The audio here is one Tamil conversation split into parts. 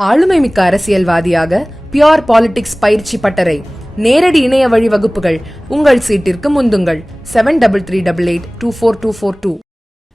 ஆளுமைமிக்க அரசியல்வாதியாக பியோர் பாலிடிக்ஸ் பயிற்சி பட்டறை. நேரடி இணைய வழி வகுப்புகள். உங்கள் சீட்டிற்கு முந்துங்கள். Seven double three double eight two four two four two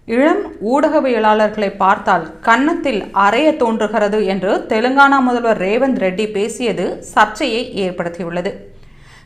இளம் ஊடகவியலாளர்களை பார்த்தால் கன்னத்தில் அறைய தோன்றுகிறது என்று தெலுங்கானா முதல்வர் ரேவந்த் ரெட்டி பேசியது சர்ச்சையை ஏற்படுத்தியுள்ளது.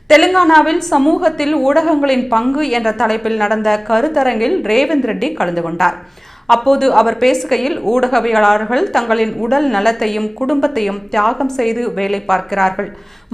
தெலுங்கானாவில் சமூகத்தில் ஊடகங்களின் பங்கு என்ற தலைப்பில் நடந்த கருத்தரங்கில் ரேவந்த் ரெட்டி கலந்து கொண்டார். அப்போது அவர் பேசுகையில் ஊடகவியலாளர்கள் தங்களின் உடல் நலத்தையும் குடும்பத்தையும் தியாகம் செய்து வேலை பார்க்கிறார்கள்.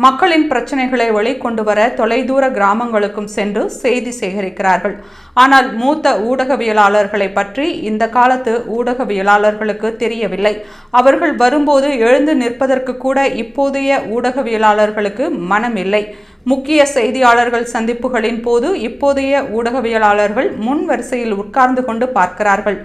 மக்களின் பிரச்சனைகளை வெளிக்கொண்டு வர தொலைதூர கிராமங்களுக்கும் சென்று செய்தி சேகரிக்கிறார்கள். ஆனால் மூத்த ஊடகவியலாளர்களை பற்றி இந்த காலத்து ஊடகவியலாளர்களுக்கு தெரியவில்லை. அவர்கள் வரும்போது எழுந்து நிற்பதற்கு கூட இப்போதைய ஊடகவியலாளர்களுக்கு மனமில்லை. முக்கிய செய்தியாளர்கள் சந்திப்புகளின் போது இப்போதைய ஊடகவியலாளர்கள் முன் வரிசையில் உட்கார்ந்து கொண்டு பார்க்கிறார்கள்.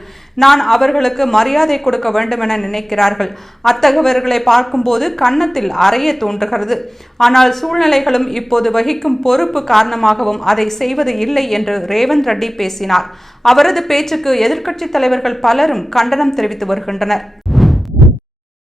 நான் அவர்களுக்கு மரியாதை கொடுக்க வேண்டும் என நினைக்கிறார்கள். அத்தகவர்களை பார்க்கும்போது கன்னத்தில் அறைய தோன்றுகிறது. ஆனால் சூழ்நிலைகளும் இப்போது வகிக்கும் பொறுப்பு காரணமாகவும் அதை செய்வது இல்லை என்று ரேவந்த் ரெட்டி பேசினார். அவரது பேச்சுக்கு எதிர்க்கட்சித் தலைவர்கள் பலரும் கண்டனம் தெரிவித்து வருகின்றனர்.